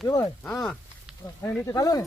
કેવાય હા. અહીં નીચે ચાલો ને.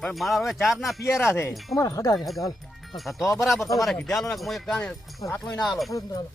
પણ મારા હવે ચાર ના પિયરા છે. અમારા હગા છે હગા હાલ તો બરાબર તમારે કીધાલો ને હું એક કાને આટલું ના હાલો. હાલો હાલો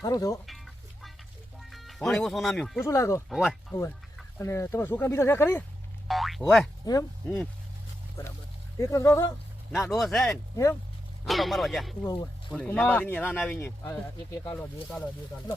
સારું થયો પાણી ઓછું નામ્યું. શું લાગો. હોય હવે. અને તમે શું કામ બીજા છે ખરી? હોય એમ? હમ. બરાબર. એક જ રહો ના ડોસ છે એમ? આટો મારવા જા ઊભો ઊભો. ઓલી કુમાર. લેબાદીની રાન આવીને. એક એક આલો એક આલો એક આલો.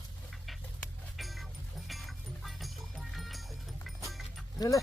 લે. લે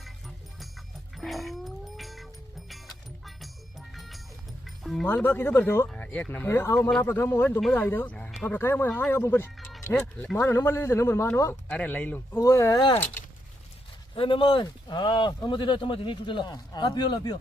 માલ બાકી જબર એક એ આવો માલ આપણા ગામમાં હોય ને તો મજા આવી જાય આપણે કાયમ આ આપવું પડશે હે મારો નંબર લઈ લીધો નંબર માનો અરે લઈ લઉં. ઓએ એ મહેમાન. હા. અમથી લો તમારી નહીં તૂટેલા આ પીઓ લા પીઓ.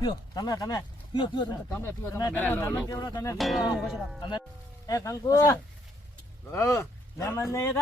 પીઓ. તમે તમે. પીઓ પીઓ તમે તમે પીઓ તમે. તમે કેવડો તમે પીઓ. તમે એ કંકુ. મહેમાન ને એક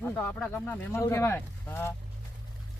હું તો આપણા ગામના મહેમાન કહેવાય. હા.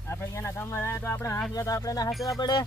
આપણે એના ગામમાં આવ્યા તો આપણે હાંસવા તો આપણે ના હાંસવા પડે.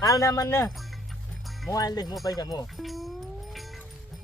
હાલ મેમન ને હું હાલ દઈશ હું પૈસા હું.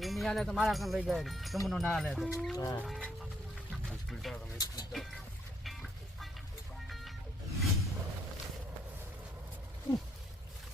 એની હાલે તો મારા કામ લઈ જાય. તમનો ના હાલે તો. હા.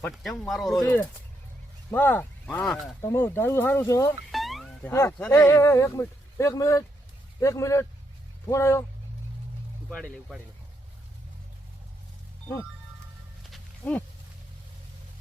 પણ કેમ મારો રોયો માં માં તમે દારૂ સારું છે છે એ, એ, એક મિનિટ એક મિનિટ એક મિનિટ ફોન આવ્યો ઉપાડી લે ઉપાડી લે હમ. હમ.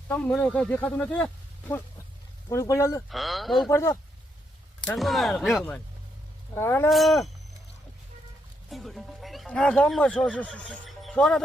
તમ મને કઈ દેખાતું નથી ફોન ફોન ઉપર ચાલ દે તો ઉપર દો આ ગામમાં સો સો સો- સોને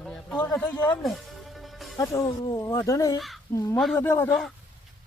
થઈ ગયા એમ ને હા તો વાંધો નહીં. મારું બે વાંધો.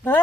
હે?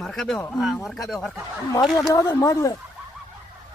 મારકા બે હા મારકા બેહો હરખા. મારું બે વાંધો મારું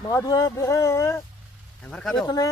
મારું બે. મારકા બેહો. એટલે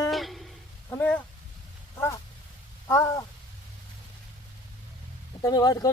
અમે આ આ તમે વાત કરો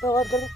તો વાત કરો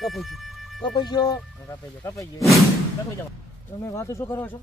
કપાઈ ગયો કપાઈ ગયો. કપાઈ ગયો કપાઈ ગયો. તમે વાત શું કરો છો?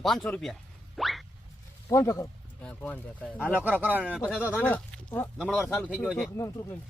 પાંચસો રૂપિયા. ફોન પે કરો. ફોન પે કરે. હા કરો કરો પછી તો તમે હા. ચાલુ થઈ ગયો છે. મેમ તું લઈ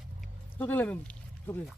લે લઈ મેમ તું લઈ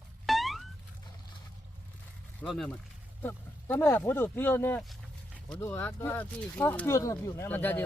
લો મહેમાન તમે બધું પીઓ ને. બધું આ તો આ પીઓ તમે પીઓ.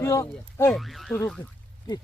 પીઓ. એ તું પી.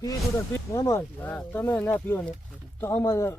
પી તું પી. મહેમાન તમે ના પીઓ ને તો અમારે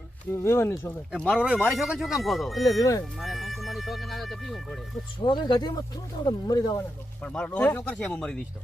વિવાનની શોખ એ મારો રોય મારી છોકરા શું કામ કહો છો? એટલે વિવાન મારે કંકુ મારી આવે તો પીવું પડે. શોખની ઘટીમાં તું તો મરી જવાના પણ મારો ડોહો શું છે એમાં મરી દઈશ તો.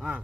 હા.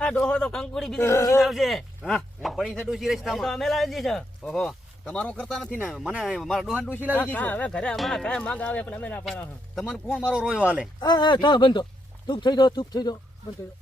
આ ડોહો તો કંકુડી બીજી ડોસી લાવશે હા? પડી છે ડોસી એ તો અમે લાવી દીધા ઓહો તમારું કરતા નથી ને મને મારા ડોહાને ડોસી લાવી હા, દીધો હવે ઘરે અમારા કાય માંગ આવે પણ અમે ના પાડો તમને કોણ મારો રોયો હાલે? એ એ તા બંધો તું થઈ જાઓ તું થઈ જાઓ. બંધ થઈ જાઓ.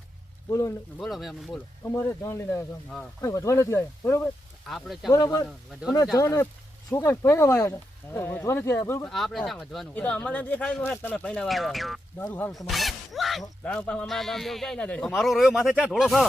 બોલો ને. બોલો અમે બોલો. અમારે જાણ લઈને આવ્યા છો હા. કઈ વધવા નથી આવ્યા. બરોબર? આપણે બરોબર? અને વધવાનું જાણે છોકરા પહેલા આવ્યા છે કઈ વધવા નથી આવ્યા બરોબર? આપણે ક્યાં વધવાનું એ તો અમને દેખાયું હોય તમે પહેલા વાળા દારૂ હારું તમારે. દારૂ પાસે અમારા ગામ જેવું જાય ના તો મારો રહ્યો માથે ચા ઢોળો છો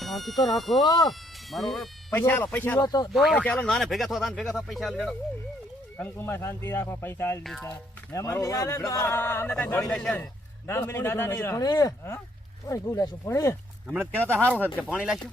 શાંતિ તો રાખો. મારો પૈસા આલો પૈસા આલો. તો. પૈસા આલો નાને ભેગા થો નાને ભેગા થો પૈસા આલો લેડો કંકુમાં શાંતિ રાખો પૈસા આલી દીધા. મહેમાનની આલે તો અમે કાંઈ પાણી લેશે. ગામ બની દાદા નહીં રહો. પાણી હા? પાણી પીવું પાણી. હમણાં કેતા હતા સારું થશે કે પાણી લાશું.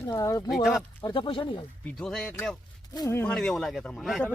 ના, પૈસા- અડધા પૈસા નહીં હાલું. પીધો છે એટલે હમ, હમ. પાણી દેવું લાગે તમને અડધા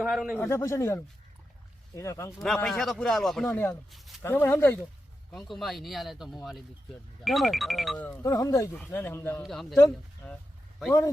સારું નહીં. અડધા પૈસા નહીં હાલું. તો ના પૈસા તો પૂરા આલવા ના નહીં હાલું. તમે સમજાવી દો નહીં આલે તો હું આલી દઈશ તમે દો ના, ના, સમજાવો. દો. પાણી મને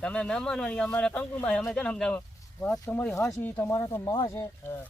તમે મહેમાન હોય અમારે કંકુમાં અમે કેમ સમજાવો? વાત તમારી હાસી તમારા તો માં છે.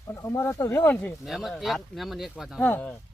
પણ અમારા તો વેવાન છે. મેમન એક વાત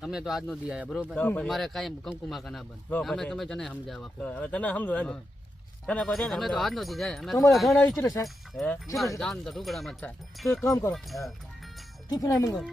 તમે તો આજનો દી આયા બરોબર? મારે કઈ કંકુમાં કા ના બને. અમે તમે જને સમજાવવા તો હવે તમે સમજો છો તો આજનો દી જાય તમારે આવી છે સાહેબ. હે? મારે જાન તો ટુકડામાં થાય. તો એક કામ કરો. ટિફિન આઈ મંગાવો.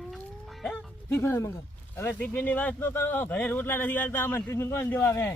હે? ટિફિન આઈ મંગાવો. હવે ટિફિનની વાત ન કરો. ઘરે રોટલા નથી હાલતા અમને ટિફિન કોણ દેવા આવે?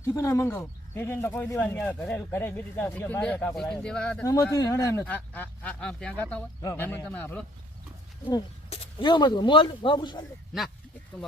ટિફિન આઈ મંગાવો. ટિફિન તો કોઈ દેવા નહીં આવે ઘરે ઘરે બીજી ત્યાં બીજો મારે કાકો લાવે. દેવા એમાંથી હણે આ- આમ ત્યાં ગાતા હોય? એમ તમે આપલો હમ. મત મોલ બાબુ ના. તમે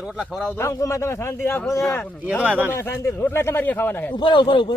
રોટલા ખવડાવો દો શાંતિ રાખો ને. શાંતિ રોટલા તમારે ખાવાના ઉપર ઉપર ઉપર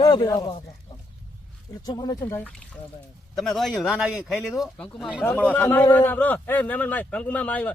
તમે તો અહીંયા ધાન આવી ખાઈ લીધું? કંકુમાં કંકુમાં મારી એ મહેમાન કંકુમાં મારી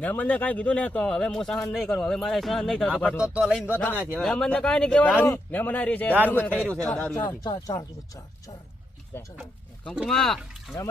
વાત મહેમાનને કાંઈ કીધું ને તો હવે હું સહન નહીં કરું હવે મારે સહન નહીં થતું પાછું. તો લઈને દો તમે અહીંયાથી હવે. કાઈ નહીં કહેવાનું. મહેમાન હારી છે. દારૂ થઈ રહ્યું છે દારૂ ચાલ ચાલ ચાલ ચાલ કંકુમા.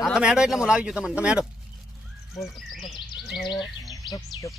આ તમે હેડો એટલે હું લાવી ગયું તમને. તમે હેડો. બોલ. ચપ, ચપ.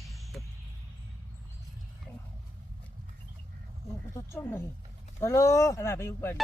તો ચમ નહીં. હેલો? અલા ભાઈ ઉપાડ.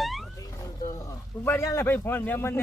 ઉપાડી ને ભાઈ ફોન. મહેમાનને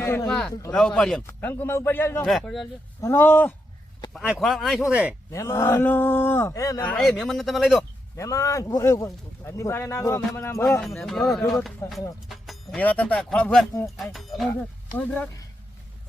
લાવો ઉપાડી આલ. કંકુમાં ઉપાડી આલ હેલો? આ ખોળા આ શું છે? મહેમાન. હેલો. એ મહેમાન. એ મહેમાનને તમે લઈ દો. મહેમાન. આજની પાડે ના કરો મહેમાન આમ મહેમાન. મેવા તંતા ખોળા ભર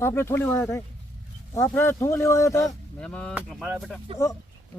આપણે શું થોડી વાયા થાય આપણે શું લેવાયા હતા? મહેમાન મારા બેટા.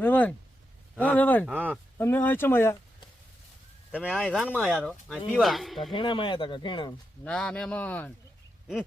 મહેમાન હા મહેમાન હા. તમે અહીં ચમ આયા? તમે આ જાનમાં આયા તો આ પીવા. ઘેણામાં આયા તા ઘેણા ના મહેમાન. હમ.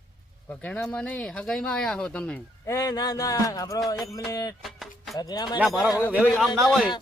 ઘેણામાં નહીં હગાઈમાં આયા હો તમે. એ ના ના આપણો એક મિનિટ. ઘેણામાં ના, મારો આયા આમ ના હોય.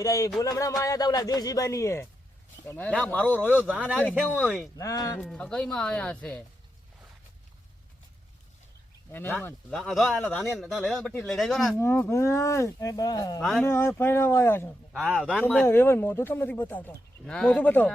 એરા એ બોલમણામાં આયા તા ઓલા દેશી બાની એ ના મારો રોયો જાન આવી છે હોય ના. હગાઈમાં આયા છે. હા હા મોઢું તમે નથી બતાવતા? મોઢું બતાવો.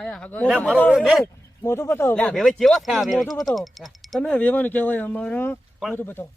મોઢું બતાવો લે વેવાઈ કેવો આ વેવાઈ? બતાવો. તમે વેવાઈ કહેવાય અમારો. મોટું બતાવો.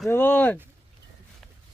વેવાઈ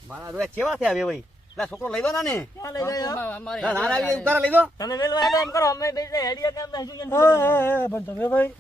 મારા દોયા કેવા આ વેવાઈ? લે છોકરો લઈ દો ને ને ક્યાં લઈ ગયા અમારે ના આવી ઉતારા લઈ દો. તમે મેલવા હેડો એમ કરો અમે બે હેડીએ કેમ ના જોઈએ હા હા હા બંધો વેવાઈ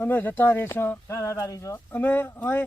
અમે જતા રહેશો. ચાલ જતા છો અમે અહીં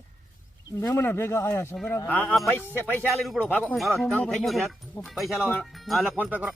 મેમના ભેગા આયા છો બરાબર? હા આ પૈસા પૈસા આલી રૂપડો ભાગો. મારો કામ થઈ ગયું છે. પૈસા લાવો આ ફોન પે કરો.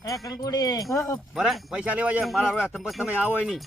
એ કંકુડી હા, હા. પૈસા લેવા જાય મારા રોયા તમે તમે આવો નહીં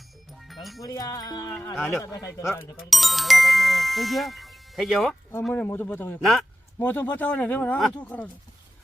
કંકુડી આ આ લ્યો. થઈ ગયા થઈ ગયા હો મને મોઢું બતાવો ના મોઢું બતાવો ને વેવાઈ હા શું કરો છો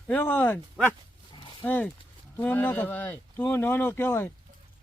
વેવાઈ એ તું એમ ના કર તું નાનો કહેવાય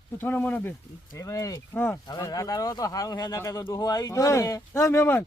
તું થોડો મને બે એ ભાઈ હા હવે રાતારો તો હારું હે ના કે તો દુહો આવી ગયો ને એ મહેમાન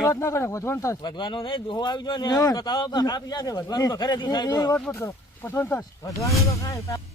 વાત ના કરે વધવાનું થાય વધવાનું નહીં દુહો આવી ગયો ને બતાવો કાપી જશે વધવાનું તો ઘરેથી થાય એ. વાત મત કરો વધવાન થાશ વધવાનું તો કાંઈ તાવ-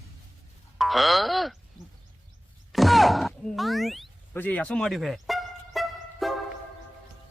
પછી આ શું મળ્યું છે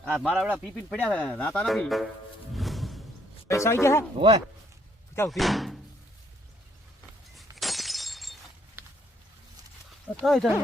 આ મારા વડા પી પડ્યા છે રાતા નથી. પૈસા આવી ગયા હોય ચાલ પી. કાંઈ થાય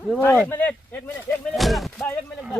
એક મિનિટ એક મિનિટ એક મિનિટ. બા એક મિનિટ બા.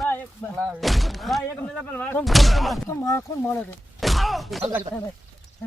બા, એક બા. એક મિનિટ પણ વાત. કોણ મળે કોણ છે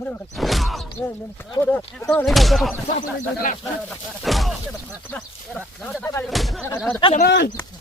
મહેમાન